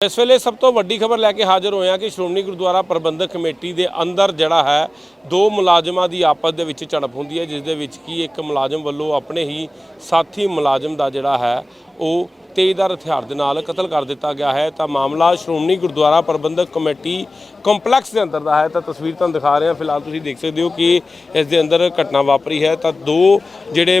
ਇਸ ਵੇਲੇ ਸਭ ਤੋਂ ਵੱਡੀ ਖਬਰ ਲੈ ਕੇ ਹਾਜ਼ਰ ਹੋਏ ਹਾਂ ਕਿ ਸ਼੍ਰੋਮਣੀ ਗੁਰਦੁਆਰਾ ਪ੍ਰਬੰਧਕ ਕਮੇਟੀ ਦੇ ਅੰਦਰ ਜਿਹੜਾ ਹੈ, ਦੋ ਮੁਲਾਜ਼ਮਾਂ ਦੀ ਆਪਸ ਦੇ ਵਿੱਚ ਝੜਪ ਹੁੰਦੀ ਹੈ, ਜਿਸ ਦੇ ਵਿੱਚ ਕੀ ਇੱਕ ਮੁਲਾਜ਼ਮ ਵੱਲੋਂ ਆਪਣੇ ਹੀ ਸਾਥੀ ਮੁਲਾਜ਼ਮ ਦਾ ਜਿਹੜਾ ਹੈ, ਉਹ ਤੇਜ਼ਦਾਰ ਹਥਿਆਰ ਦੇ ਨਾਲ ਕਤਲ ਕਰ ਦਿੱਤਾ ਗਿਆ ਹੈ। ਤਾਂ ਮਾਮਲਾ ਸ਼੍ਰੋਮਣੀ ਗੁਰਦੁਆਰਾ ਪ੍ਰਬੰਧਕ ਕਮੇਟੀ ਕੰਪਲੈਕਸ ਦੇ ਅੰਦਰ ਦਾ ਹੈ। ਤਾਂ ਤਸਵੀਰ ਤੁਹਾਨੂੰ ਦਿਖਾ ਰਹੇ ਹਾਂ। ਫਿਲਹਾਲ ਤੁਸੀਂ ਦੇਖ ਸਕਦੇ ਹੋ ਕਿ ਇਸ ਦੇ ਅੰਦਰ ਘਟਨਾ ਵਾਪਰੀ ਹੈ। ਤਾਂ ਦੋ ਜਿਹੜੇ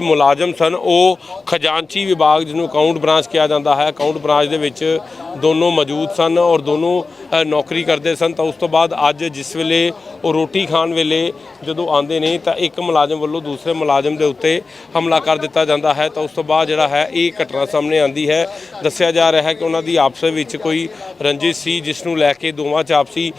ਮੁਲਾਜ਼ਮ ਸਨ, ਉਹ ਖਜ਼ਾਨਚੀ ਵਿਭਾਗ, ਜਿਹਨੂੰ ਅਕਾਊਂਟ ਬ੍ਰਾਂਚ ਕਿਹਾ ਜਾਂਦਾ ਹੈ, ਅਕਾਊਂਟ ਬ੍ਰਾਂਚ ਦੇ ਵਿੱਚ ਦੋਨੋਂ ਮੌਜੂਦ ਸਨ ਔਰ ਦੋਨੋਂ ਨੌਕਰੀ ਕਰਦੇ ਸਨ। ਤਾਂ ਉਸ ਤੋਂ ਬਾਅਦ ਅੱਜ ਜਿਸ ਵੇਲੇ ਉਹ ਰੋਟੀ ਖਾਣ ਵੇਲੇ ਜਦੋਂ ਆਉਂਦੇ ਨੇ ਤਾਂ ਇੱਕ ਮੁਲਾਜ਼ਮ ਵੱਲੋਂ ਦੂਸਰੇ ਮੁਲਾਜ਼ਮ ਦੇ ਉੱਤੇ ਹਮਲਾ ਕਰ ਦਿੱਤਾ ਜਾਂਦਾ ਹੈ ਤਾਂ ਉਸ ਤੋਂ ਬਾਅਦ ਜਿਹੜਾ ਹੈ ਇਹ ਘਟਨਾ ਸਾਹਮਣੇ ਆਂਦੀ ਹੈ। ਦੱਸਿਆ ਜਾ ਰਿਹਾ ਹੈ ਕਿ ਉਹਨਾਂ ਦੀ ਆਪਸ ਵਿੱਚ ਕੋਈ ਰੰਜਿਸ਼ ਸੀ, ਜਿਸ ਨੂੰ ਲੈ ਕੇ ਦੋਵਾਂ 'ਚ ਆਪਸੀ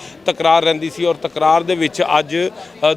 ਤਕਰਾਰ ਰਹਿੰਦੀ ਸੀ ਔਰ ਤਕਰਾਰ ਦੇ ਵਿੱਚ ਅੱਜ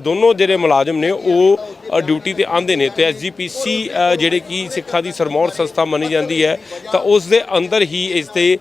ਦੋਨੋਂ ਜਿਹੜੇ ਮੁਲਾਜ਼ਮ ਨੇ ਉਹ ਡਿਊਟੀ ਤੇ ਆਂਦੇ ਨੇ ਤੇ ਐਸਜੀਪੀਸੀ ਜਿਹੜੇ ਕਿ ਸਿੱਖਾਂ ਦੀ ਸਰਮੌਰ ਸੰਸਥਾ ਮੰਨੀ ਜਾਂਦੀ ਹੈ, ਤਾਂ ਉਸ ਦੇ ਅੰਦਰ ਹੀ ਇਸ ਦੇ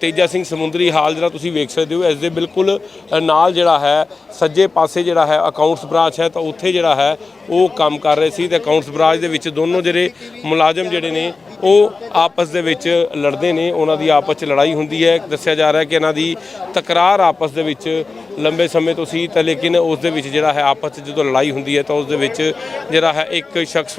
ਤੇਜਾ ਸਿੰਘ ਸਮੁੰਦਰੀ ਹਾਲ ਜਿਹੜਾ ਤੁਸੀਂ ਵੇਖ ਸਕਦੇ ਹੋ, ਇਸ ਦੇ ਬਿਲਕੁਲ ਨਾਲ ਜਿਹੜਾ ਹੈ, ਸੱਜੇ ਪਾਸੇ ਜਿਹੜਾ ਹੈ ਅਕਾਊਂਟਸ ਬ੍ਰਾਂਚ ਹੈ, ਤਾਂ ਉੱਥੇ ਜਿਹੜਾ ਹੈ, ਉਹ ਕੰਮ ਕਰ ਰਹੇ ਸੀ ਤੇ ਅਕਾਊਂਟਸ ਬ੍ਰਾਂਚ ਦੇ ਵਿੱਚ ਦੋਨੋਂ ਜਿਹੜੇ ਮੁਲਾਜ਼ਮ ਜਿਹੜੇ ਨੇ ਉਹ ਆਪਸ ਦੇ ਵਿੱਚ ਲੜਦੇ ਨੇ, ਉਹਨਾਂ ਦੀ ਆਪਸ 'ਚ ਲੜਾਈ ਹੁੰਦੀ ਹੈ। ਦੱਸਿਆ ਜਾ ਰਿਹਾ ਕਿ ਇਹਨਾਂ ਦੀ ਤਕਰਾਰ ਆਪਸ ਦੇ ਵਿੱਚ ਲੰਬੇ ਸਮੇਂ ਤੋਂ ਸੀ, ਤਾਂ ਲੇਕਿਨ ਉਸ ਦੇ ਵਿੱਚ ਜਿਹੜਾ ਹੈ ਆਪਸ 'ਚ ਜਦੋਂ ਲੜਾਈ ਹੁੰਦੀ ਹੈ, ਤਾਂ ਉਸ ਦੇ ਵਿੱਚ ਜਿਹੜਾ ਹੈ ਇੱਕ ਸ਼ਖਸ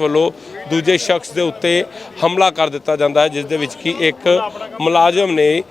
ਵੱਲੋਂ ਦੂਜੇ ਸ਼ਖਸ ਦੇ ਉੱਤੇ ਹਮਲਾ ਕਰ ਦਿੱਤਾ ਜਾਂਦਾ ਹੈ, ਜਿਸ ਦੇ ਵਿੱਚ ਕਿ ਇੱਕ ਮੁਲਾਜ਼ਮ ਨੇ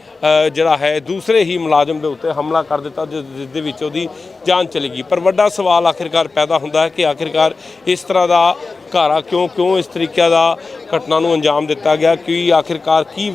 ਜਿਹੜਾ ਹੈ, ਦੂਸਰੇ ਹੀ ਮੁਲਾਜ਼ਮ ਦੇ ਉੱਤੇ ਹਮਲਾ ਕਰ ਦਿੱਤਾ, ਜਿਸ ਦੇ ਵਿੱਚ ਉਹਦੀ ਜਾਨ ਚਲੀ ਗਈ। ਪਰ ਵੱਡਾ ਸਵਾਲ ਆਖਿਰਕਾਰ ਪੈਦਾ ਹੁੰਦਾ ਹੈ ਕਿ ਆਖਿਰਕਾਰ ਇਸ ਤਰ੍ਹਾਂ ਦਾ ਘਾਰਾ ਕਿਉਂ ਕਿਉਂ ਇਸ ਤਰੀਕੇ ਦਾ ਘਟਨਾ ਨੂੰ ਅੰਜਾਮ ਦਿੱਤਾ ਗਿਆ? ਕਿ ਆਖਿਰਕਾਰ ਕੀ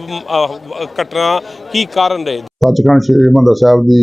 ਘਟਨਾ ਕੀ ਕਾਰਨ ਰਹੇ? ਸੱਚਖੰਡ ਸ੍ਰੀ ਹਰਿਮੰਦਰ ਸਾਹਿਬ ਦੀ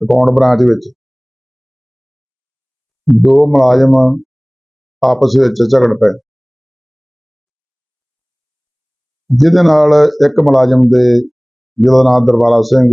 ਅਕਾਊਂਟ ਬ੍ਰਾਂਚ ਵਿੱਚ ਦੋ ਮੁਲਾਜ਼ਮ ਆਪਸ ਵਿੱਚ ਝਗੜ ਪਏ। ਜਿਹਦੇ ਨਾਲ ਇੱਕ ਮੁਲਾਜ਼ਮ ਦੇ ਜਿਹਦਾ ਨਾਮ ਦਰਬਾਰਾ ਸਿੰਘ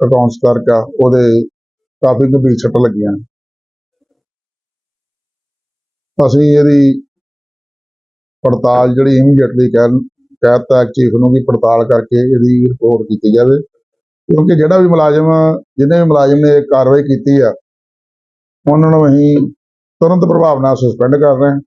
ਅਕਾਊਂਟਸ ਕਲਰਕ ਆ ਉਹਦੇ ਕਾਫੀ ਗੰਭੀਰ ਸੱਟ ਲੱਗੀਆਂ। ਅਸੀਂ ਇਹਦੀ ਪੜਤਾਲ ਜਿਹੜੀ ਇਮੀਡੀਏਟਲੀ ਕਹਿ ਕਹਿਤਾ ਚੀਫ ਨੂੰ ਵੀ ਪੜਤਾਲ ਕਰਕੇ ਇਹਦੀ ਰਿਪੋਰਟ ਕੀਤੀ ਜਾਵੇ। ਕਿਉਂਕਿ ਜਿਹੜਾ ਵੀ ਮੁਲਾਜ਼ਮ, ਜਿਹਨੇ ਵੀ ਮੁਲਾਜ਼ਮ ਨੇ ਇਹ ਕਾਰਵਾਈ ਕੀਤੀ ਆ, ਉਹਨਾਂ ਨੂੰ ਅਸੀਂ ਤੁਰੰਤ ਪ੍ਰਭਾਵ ਨਾਲ ਸਸਪੈਂਡ ਕਰ ਰਹੇ ਹਾਂ।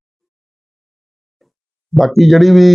ਬਾਕੀ ਜਿਹੜੀ ਵੀ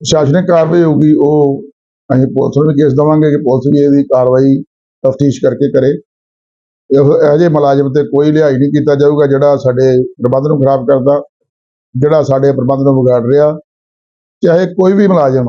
ਪ੍ਰਸ਼ਾਸਨਿਕ ਕਾਰਵਾਈ ਹੋਊਗੀ, ਉਹ ਅਸੀਂ ਪੁਲਿਸ ਨੂੰ ਵੀ ਕੇਸ ਦੇਵਾਂਗੇ ਕਿ ਪੁਲਿਸ ਵੀ ਇਹਦੀ ਕਾਰਵਾਈ ਤਫਤੀਸ਼ ਕਰਕੇ ਕਰੇ। ਇਹੋ ਜਿਹੇ ਮੁਲਾਜ਼ਮ ਤੇ ਕੋਈ ਲਿਹਾਜ਼ ਨਹੀਂ ਕੀਤਾ ਜਾਊਗਾ ਜਿਹੜਾ ਸਾਡੇ ਪ੍ਰਬੰਧ ਨੂੰ ਖਰਾਬ ਕਰਦਾ, ਜਿਹੜਾ ਸਾਡੇ ਪ੍ਰਬੰਧ ਨੂੰ ਵਿਗਾੜ ਰਿਹਾ। ਚਾਹੇ ਕੋਈ ਵੀ ਮੁਲਾਜ਼ਮ,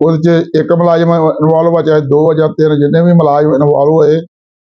ਉਹਦੇ 'ਚ ਇੱਕ ਮੁਲਾਜ਼ਮ ਇਨਵੋਲਵ ਆ ਚਾਹੇ ਦੋ ਆ ਜਾਂ ਤਿੰਨ ਜਿੰਨੇ ਵੀ ਮੁਲਾਜ਼ਮ ਇਨਵੋਲਵ ਹੋਏ,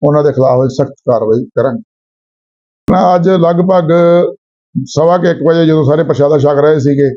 ਉਹਨਾਂ ਦੇ ਖਿਲਾਫ ਸਖਤ ਕਾਰਵਾਈ ਕਰਾਂਗੇ। ਅੱਜ ਲਗਭਗ ਸਵਾ ਕੇ ਇੱਕ ਵਜੇ ਜਦੋਂ ਸਾਰੇ ਪ੍ਰਸ਼ਾਦਾ ਛਕ ਰਹੇ ਸੀਗੇ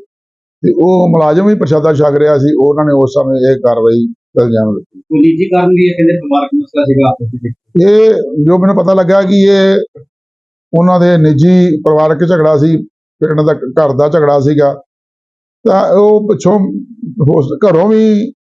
ਤੇ ਉਹ ਮੁਲਾਜ਼ਮ ਵੀ ਪ੍ਰਸ਼ਾਦਾ ਛਕ ਰਿਹਾ ਸੀ ਉਹਨਾਂ ਨੇ ਉਸ ਸਮੇਂ ਇਹ ਕਾਰਵਾਈ ਇਲਜ਼ਾਮ ਦਿੱਤੀ। ਨਿੱਜੀ ਕਾਰਨ ਵੀ ਇਹ ਕਹਿੰਦੇ ਪਰਿਵਾਰਕ ਮਸਲਾ ਸੀਗਾ? ਆਪਸ ਵਿੱਚ ਇਹ ਜੋ ਮੈਨੂੰ ਪਤਾ ਲੱਗਾ ਕਿ ਇਹ ਉਹਨਾਂ ਦੇ ਨਿੱਜੀ ਪਰਿਵਾਰਕ ਝਗੜਾ ਸੀ ਪਿੰਡ ਦਾ ਘਰ ਦਾ ਝਗੜਾ ਸੀਗਾ। ਤਾਂ ਉਹ ਪਿੱਛੋਂ ਘਰੋਂ ਵੀ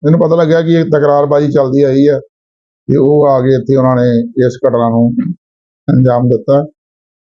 ਮੈਨੂੰ ਪਤਾ ਲੱਗਿਆ ਕਿ ਇਹ ਤਕਰਾਰਬਾਜ਼ੀ ਚੱਲਦੀ ਆਈ ਹੈ ਤੇ ਉਹ ਆ ਕੇ ਇੱਥੇ ਉਹਨਾਂ ਨੇ ਇਸ ਘਟਨਾ ਨੂੰ ਅੰਜਾਮ ਦਿੱਤਾ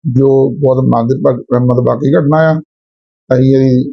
ਜੋ ਬਹੁਤ ਮੰਦਭਾਗੀ ਘਟਨਾ ਆ। ਅਸੀਂ ਇਹਦੀ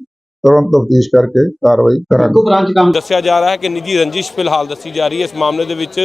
ਤੁਰੰਤ ਤਫਤੀਸ਼ ਕਰਕੇ ਕਾਰਵਾਈ ਕਰਾਂਗੇ। ਬ੍ਰਾਂਚ ਕੰਮ ਦੱਸਿਆ ਜਾ ਰਿਹਾ ਹੈ ਕਿ ਨਿੱਜੀ ਰੰਜਿਸ਼ ਫਿਲਹਾਲ ਦੱਸੀ ਜਾ ਰਹੀ ਹੈ। ਇਸ ਮਾਮਲੇ ਦੇ ਵਿੱਚ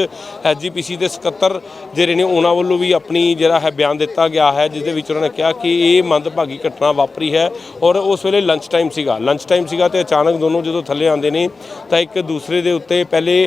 ਐਸਜੀਪੀਸੀ ਦੇ ਸਕੱਤਰ ਜਿਹੜੇ ਨੇ ਉਹਨਾਂ ਵੱਲੋਂ ਵੀ ਆਪਣੀ ਜਿਹੜਾ ਹੈ ਬਿਆਨ ਦਿੱਤਾ ਗਿਆ ਹੈ ਜਿਸ ਦੇ ਵਿੱਚ ਉਹਨਾਂ ਨੇ ਕਿਹਾ ਕਿ ਇਹ ਮੰਦਭਾਗੀ ਘਟਨਾ ਵਾਪਰੀ ਹੈ ਔਰ ਉਸ ਵੇਲੇ ਲੰਚ ਟਾਈਮ ਸੀਗਾ। ਲੰਚ ਟਾਈਮ ਸੀਗਾ ਤੇ ਅਚਾਨਕ ਦੋਨੋਂ ਜਦੋਂ ਥੱਲੇ ਆਉਂਦੇ ਨੇ ਤਾਂ ਇੱਕ ਦੂਸਰੇ ਦੇ ਉੱਤੇ ਪਹਿਲੇ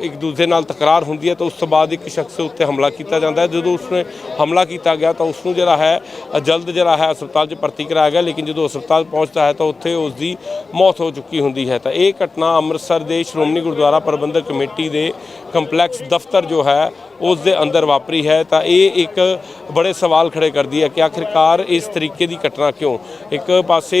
ਇੱਕ ਦੂਸਰੇ ਨਾਲ ਤਕਰਾਰ ਹੁੰਦੀ ਹੈ ਤਾਂ ਉਸ ਤੋਂ ਬਾਅਦ ਇੱਕ ਸ਼ਖਸ ਉੱਤੇ ਹਮਲਾ ਕੀਤਾ ਜਾਂਦਾ ਹੈ। ਜਦੋਂ ਉਸਨੇ ਹਮਲਾ ਕੀਤਾ ਗਿਆ ਤਾਂ ਉਸ ਨੂੰ ਜਿਹੜਾ ਹੈ ਜਲਦ ਜਿਹੜਾ ਹੈ ਹਸਪਤਾਲ 'ਚ ਭਰਤੀ ਕਰਾਇਆ ਗਿਆ ਲੇਕਿਨ ਜਦੋਂ ਹਸਪਤਾਲ ਪਹੁੰਚਦਾ ਹੈ ਤਾਂ ਉੱਥੇ ਉਸ ਉਸ ਦੀ ਮੌਤ ਹੋ ਚੁੱਕੀ ਹੁੰਦੀ ਹੈ। ਤਾਂ ਇਹ ਘਟਨਾ ਅੰਮ੍ਰਿਤਸਰ ਦੇ ਸ਼੍ਰੋਮਣੀ ਗੁਰਦੁਆਰਾ ਪ੍ਰਬੰਧਕ ਕਮੇਟੀ ਦੇ ਕੰਪਲੈਕਸ ਦਫ਼ਤਰ ਜੋ ਹੈ ਉਸ ਦੇ ਅੰਦਰ ਵਾਪਰੀ ਹੈ, ਤਾਂ ਇਹ ਇੱਕ ਬੜੇ ਸਵਾਲ ਖੜੇ ਕਰਦੀ ਹੈ ਕਿ ਆਖਿਰਕਾਰ ਇਸ ਤਰੀਕੇ ਦੀ ਘਟਨਾ ਕਿਉਂ? ਇੱਕ ਪਾਸੇ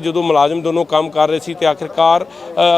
ਜਦੋਂ ਮੁਲਾਜ਼ਮ ਦੋਨੋਂ ਕੰਮ ਕਰ ਰਹੇ ਸੀ ਤੇ ਆਖਿਰਕਾਰ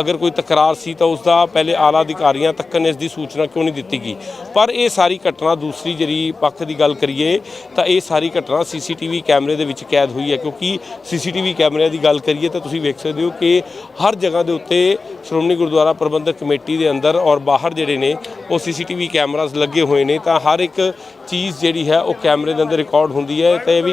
ਅਗਰ ਕੋਈ ਤਕਰਾਰ ਸੀ ਤਾਂ ਉਸ ਦਾ ਪਹਿਲੇ ਆਲਾ ਅਧਿਕਾਰੀਆਂ ਤੱਕ ਇਸ ਦੀ ਸੂਚਨਾ ਕਿਉਂ ਨਹੀਂ ਦਿੱਤੀ ਗਈ? ਪਰ ਇਹ ਸਾਰੀ ਘਟਨਾ ਦੂਸਰੀ ਜਿਹੜੀ ਪੱਖ ਦੀ ਗੱਲ ਕਰੀਏ, ਤਾਂ ਇਹ ਸਾਰੀ ਘਟਨਾ ਸੀਸੀਟੀਵੀ ਕੈਮਰੇ ਦੇ ਵਿੱਚ ਕੈਦ ਹੋਈ ਹੈ, ਕਿਉਂਕਿ ਸੀਸੀਟੀਵੀ ਕੈਮਰਿਆਂ ਦੀ ਗੱਲ ਕਰੀਏ ਤਾਂ ਤੁਸੀਂ ਵੇਖ ਸਕਦੇ ਹੋ ਕਿ ਹਰ ਜਗ੍ਹਾ ਦੇ ਉੱਤੇ ਸ਼੍ਰੋਮਣੀ ਗੁਰਦੁਆਰਾ ਪ੍ਰਬੰਧਕ ਕਮੇਟੀ ਦੇ ਅੰਦਰ ਔਰ ਬਾਹਰ ਜਿਹੜੇ ਨੇ, ਉਹ ਸੀਸੀਟੀਵੀ ਕੈਮਰਾਜ਼ ਲੱਗੇ ਹੋਏ ਨੇ ਤਾਂ ਹਰ ਇੱਕ ਚੀਜ਼ ਜਿਹੜੀ ਹੈ ਉਹ ਕੈਮਰੇ ਦੇ ਅੰਦਰ ਰਿਕਾਰਡ ਹੁੰਦੀ ਹੈ ਤੇ ਇਹ ਵੀ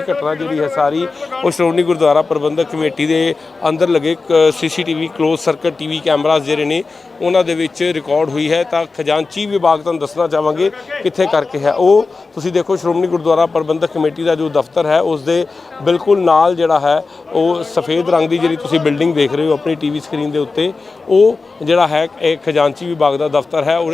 ਘਟਨਾ ਜਿਹੜੀ ਹੈ ਸਾਰੀ ਉਹ ਸ਼੍ਰੋਮਣੀ ਗੁਰਦੁਆਰਾ ਪ੍ਰਬੰਧਕ ਕਮੇਟੀ ਦੇ ਅੰਦਰ ਲੱਗੇ CCTV closed circuit TV cameras ਜਿਹੜੇ ਨੇ, ਉਹਨਾਂ ਦੇ ਵਿੱਚ ਰਿਕਾਰਡ ਹੋਈ ਹੈ। ਤਾਂ ਖਜ਼ਾਨਚੀ ਵਿਭਾਗ ਤੁਹਾਨੂੰ ਦੱਸਣਾ ਚਾਹਾਂਗੇ ਕਿੱਥੇ ਕਰਕੇ ਹੈ। ਉਹ ਤੁਸੀਂ ਦੇਖੋ ਸ਼੍ਰੋਮਣੀ ਗੁਰਦੁਆਰਾ ਪ੍ਰਬੰਧਕ ਕਮੇਟੀ ਦਾ ਜੋ ਦਫ਼ਤਰ ਹੈ, ਉਸ ਦੇ ਬਿਲਕੁਲ ਨਾਲ ਜਿਹੜਾ ਹੈ, ਉਹ ਸਫੇਦ ਰੰਗ ਦੀ ਜਿਹੜੀ ਤੁਸੀਂ ਬਿਲਡਿੰਗ ਦੇਖ ਰਹੇ ਹੋ ਆਪਣੀ ਟੀਵੀ ਸਕਰੀਨ ਦੇ ਉੱਤੇ, ਉਹ ਜਿਹੜਾ ਹੈ, ਇਹ ਖਜ਼ਾਨਚੀ ਵਿਭਾਗ ਦਾ ਦਫ਼ਤਰ ਹੈ। ਔਰ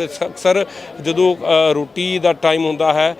ਇਸ ਅਕਸਰ ਜਦੋਂ ਰੋਟੀ ਦਾ ਟਾਈਮ ਹੁੰਦਾ ਹੈ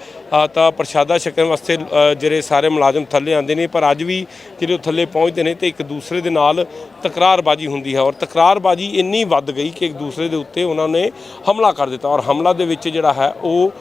ਤਾਂ ਪ੍ਰਸ਼ਾਦਾ ਛਕਣ ਵਾਸਤੇ ਜਿਹੜੇ ਸਾਰੇ ਮੁਲਾਜ਼ਮ ਥੱਲੇ ਆਉਂਦੇ ਨੇ, ਪਰ ਅੱਜ ਵੀ ਜਿਹੜੇ ਉਹ ਥੱਲੇ ਪਹੁੰਚਦੇ ਨੇ ਤੇ ਇੱਕ ਦੂਸਰੇ ਦੇ ਨਾਲ ਤਕਰਾਰਬਾਜ਼ੀ ਹੁੰਦੀ ਹੈ ਔਰ ਤਕਰਾਰਬਾਜ਼ੀ ਇੰਨੀ ਵੱਧ ਗਈ ਕਿ ਇੱਕ ਦੂਸਰੇ ਦੇ ਉੱਤੇ ਉਹਨਾਂ ਨੇ ਹਮਲਾ ਕਰ ਦਿੱਤਾ ਔਰ ਹਮਲਾ ਦੇ ਵਿੱਚ ਜਿਹੜਾ ਹੈ ਉਹ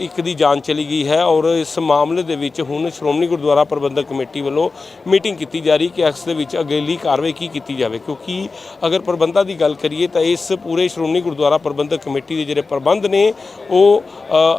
ਇੱਕ ਦੀ ਜਾਨ ਚਲੀ ਗਈ ਹੈ ਔਰ ਇਸ ਮਾਮਲੇ ਦੇ ਵਿੱਚ ਹੁਣ ਸ਼੍ਰੋਮਣੀ ਗੁਰਦੁਆਰਾ ਪ੍ਰਬੰਧਕ ਕਮੇਟੀ ਵੱਲੋਂ ਮੀਟਿੰਗ ਕੀਤੀ ਜਾ ਰਹੀ ਕਿ ਇਸ ਦੇ ਵਿੱਚ ਅਗੇਲੀ ਕਾਰਵਾਈ ਕੀ ਕੀਤੀ ਜਾਵੇ, ਕਿਉਂਕਿ ਅਗਰ ਪ੍ਰਬੰਧਾਂ ਦੀ ਗੱਲ ਕਰੀਏ ਤਾਂ ਇਸ ਪੂਰੇ ਸ਼੍ਰੋਮਣੀ ਗੁਰਦੁਆਰਾ ਪ੍ਰਬੰਧਕ ਕਮੇਟੀ ਦੇ ਜਿਹੜੇ ਪ੍ਰਬੰਧ ਨੇ ਉਹ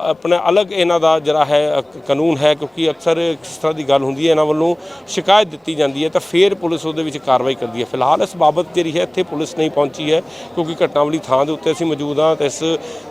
ਆਪਣਾ ਅਲੱਗ ਇਹਨਾਂ ਦਾ ਜਿਹੜਾ ਹੈ ਕਾਨੂੰਨ ਹੈ ਕਿਉਂਕਿ ਅਕਸਰ ਇਸ ਤਰ੍ਹਾਂ ਦੀ ਗੱਲ ਹੁੰਦੀ ਹੈ ਇਹਨਾਂ ਵੱਲੋਂ ਸ਼ਿਕਾਇਤ ਦਿੱਤੀ ਜਾਂਦੀ ਹੈ ਤਾਂ ਫਿਰ ਪੁਲਿਸ ਉਹਦੇ ਵਿੱਚ ਕਾਰਵਾਈ ਕਰਦੀ ਹੈ। ਫਿਲਹਾਲ ਇਸ ਬਾਬਤ ਜਿਹੜੀ ਹੈ ਇੱਥੇ ਪੁਲਿਸ ਨਹੀਂ ਪਹੁੰਚੀ ਹੈ ਕਿਉਂਕਿ ਘਟਨਾ ਵਾਲੀ ਥਾਂ ਦੇ ਉੱਤੇ ਅਸੀਂ ਮੌਜੂਦ ਹਾਂ ਤੇ ਇਸ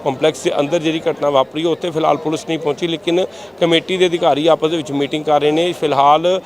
ਕੰਪਲੈਕਸ ਦੇ ਅੰਦਰ ਜਿਹੜੀ ਘਟਨਾ ਵਾਪਰੀ ਉੱਥੇ ਫਿਲਹਾਲ ਪੁਲਿਸ ਨਹੀਂ ਪਹੁੰਚੀ ਲੇਕਿਨ ਕਮੇਟੀ ਦੇ ਅਧਿਕਾਰੀ ਆਪਸ ਦੇ ਵਿੱਚ ਮੀਟਿੰਗ ਕਰ ਰਹੇ ਨੇ। ਫਿਲਹਾਲ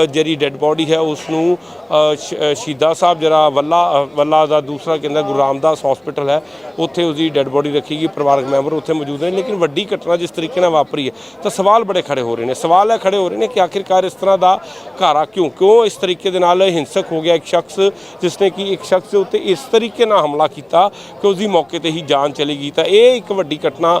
ਜਿਹੜੀ ਡੈੱਡ ਬੋਡੀ ਹੈ ਉਸ ਨੂੰ ਅ, ਸ਼- ਸ਼ਹੀਦਾਂ ਸਾਹਿਬ ਜਿਹੜਾ ਵੱਲਾ ਵੱਲਾ ਦਾ ਦੂਸਰਾ ਕਹਿੰਦਾ ਗੁਰੂ ਰਾਮਦਾਸ ਹਸਪੀਟਲ ਹੈ ਉੱਥੇ ਉਸਦੀ ਡੈੱਡ ਬੋਡੀ ਰੱਖੀ ਗਈ ਪਰਿਵਾਰਕ ਮੈਂਬਰ ਉੱਥੇ ਮੌਜੂਦ ਨੇ ਲੇਕਿਨ ਵੱਡੀ ਘਟਨਾ ਜਿਸ ਤਰੀਕੇ ਨਾਲ ਵਾਪਰੀ ਹੈ, ਤਾਂ ਸਵਾਲ ਬੜੇ ਖੜੇ ਹੋ ਰਹੇ ਨੇ। ਸਵਾਲ ਇਹ ਖੜੇ ਹੋ ਰਹੇ ਨੇ ਕਿ ਆਖਿਰਕਾਰ ਇਸ ਤਰ੍ਹਾਂ ਦਾ ਘਾਰਾ ਕਿਉਂ ਕਿਉਂ ਇਸ ਤਰੀਕੇ ਦੇ ਨਾਲ ਹਿੰਸਕ ਹੋ ਗਿਆ ਇੱਕ ਸ਼ਖਸ ਜਿਸ ਨੇ ਕਿ ਇੱਕ ਸ਼ਖਸ ਦੇ ਉੱਤੇ ਇਸ ਤਰੀਕੇ ਨਾਲ ਹਮਲਾ ਕੀਤਾ ਕਿ ਉਸ ਦੀ ਮੌਕੇ ਤੇ ਹੀ ਜਾਨ ਚਲੀ ਗਈ। ਤਾਂ ਇਹ ਇੱਕ ਵੱਡੀ ਘਟਨਾ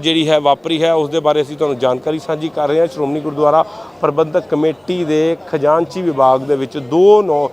ਜਿਹੜੀ ਹੈ ਵਾਪਰੀ ਹੈ, ਉਸ ਦੇ ਬਾਰੇ ਅਸੀਂ ਤੁਹਾਨੂੰ ਜਾਣਕਾਰੀ ਸਾਂਝੀ ਕਰ ਰਹੇ ਹਾਂ। ਸ਼੍ਰੋਮਣੀ ਗੁਰਦੁਆਰਾ ਪ੍ਰਬੰਧਕ ਕਮੇਟੀ ਦੇ ਖਜ਼ਾਨਚੀ ਵਿਭਾਗ ਦੇ ਵਿੱਚ ਦੋ ਨੌ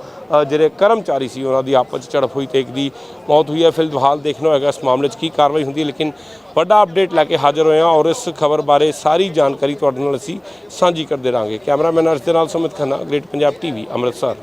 ਜਿਹੜੇ ਕਰਮਚਾਰੀ ਸੀ, ਉਹਨਾਂ ਦੀ ਆਪਸ 'ਚ ਝੜਪ ਹੋਈ ਤੇ ਇੱਕ ਦੀ ਮੌਤ ਹੋਈ ਹੈ। ਫਿਲਹਾਲ ਦੇਖਣਾ ਹੋਏਗਾ ਇਸ ਮਾਮਲੇ 'ਚ ਕੀ ਕਾਰਵਾਈ ਹੁੰਦੀ ਹੈ, ਲੇਕਿਨ ਵੱਡਾ ਅਪਡੇਟ ਲੈ ਕੇ ਹਾਜ਼ਰ ਹੋਏ ਹਾਂ ਔਰ ਇਸ ਖਬਰ ਬਾਰੇ ਸਾਰੀ ਜਾਣਕਾਰੀ ਤੁਹਾਡੇ ਨਾਲ ਅਸੀਂ ਸਾਂਝੀ ਕਰਦੇ ਰਹਾਂਗੇ। ਕੈਮਰਾਮੈਨ ਅਰਸ਼ ਦੇ ਨਾਲ ਸੁਮਿਤ ਖੰਨਾ ਗ੍ਰੇਟ ਪੰਜਾਬ ਟੀਵੀ ਅੰਮ੍ਰਿਤਸਰ।